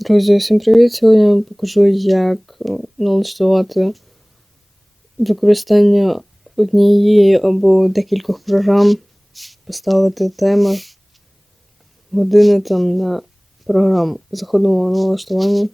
Друзі, всім привіт! Сьогодні я вам покажу, як налаштувати використання однієї або декількох програм, поставити таймер години там на програму. Заходимо налаштування,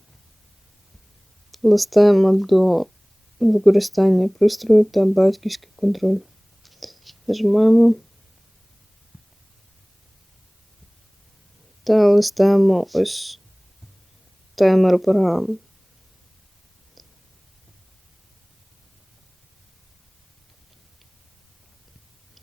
листаємо до використання пристрою та батьківський контроль. Нажимаємо та листаємо ось таймер програми.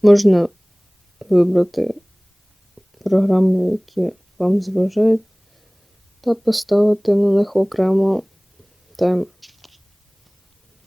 Можна вибрати програми, які вам зважають, та поставити на них окремо таймер.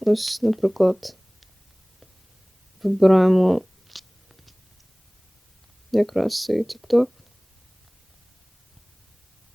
Ось, наприклад, вибираємо якраз цей TikTok.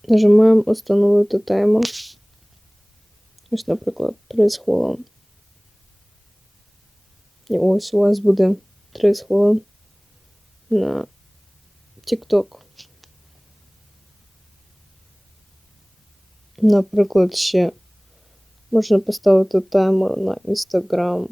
Нажимаємо Установити таймер. Ось, наприклад, 30 хвилин. І ось у вас буде 30 хвилин на TikTok. Наприклад, ще можна поставити таймер на Instagram.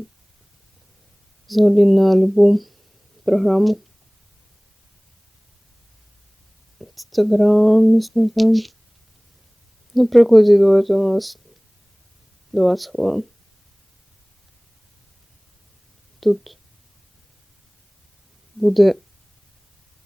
Взагалі на любу програму. Інстаграм, інстаграм. Наприклад, давайте у нас 20 хвилин. Тут буде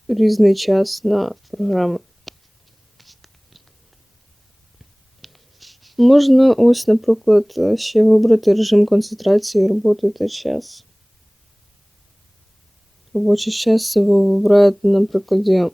різний час на програми. Можна ось, наприклад, ще вибрати режим концентрації роботи та час. Робочий час ви вибираєте, наприклад,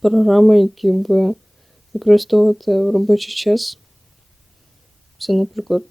програми, які ви використовуєте в робочий час. Це, наприклад,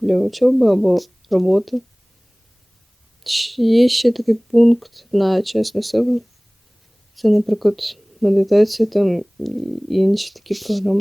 для учоби або роботи. Є ще такий пункт на час на себе. Це, наприклад, медитація там і інші такі програми.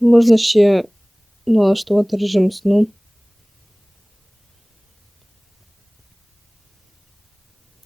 Можна ще налаштувати режим сну.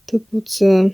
Типу, це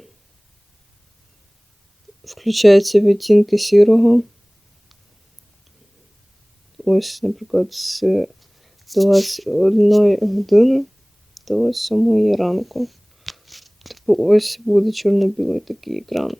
включаються відтінки сірого. Ось, наприклад, з 21 години до 7 ранку. Типу, ось буде чорно-білий такий екран.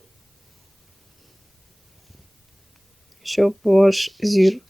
Щоб ваш зір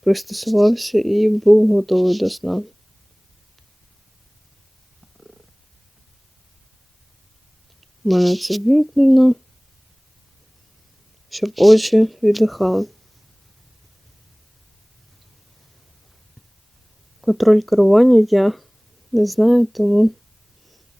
пристосувався і був готовий до сна. У мене це вимкнено, щоб очі віддихали. Контроль керування я не знаю, тому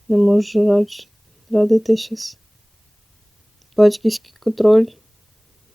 не можу радж... радити щось. Батьківський контроль.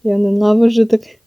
Я ненавиджу таке.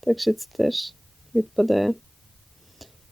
Так що це теж відпадає.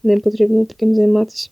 Не потрібно таким займатися.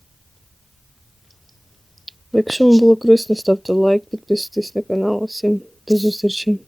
Якщо вам було корисно, ставте лайк, підписуйтесь на канал. Всім до зустрічі!